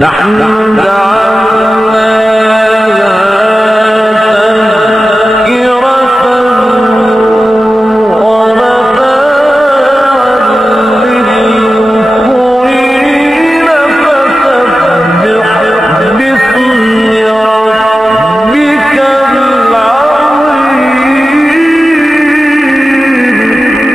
نحن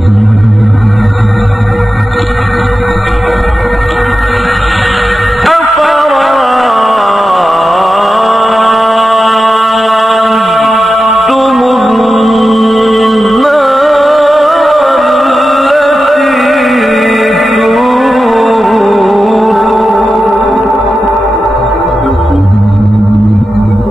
you.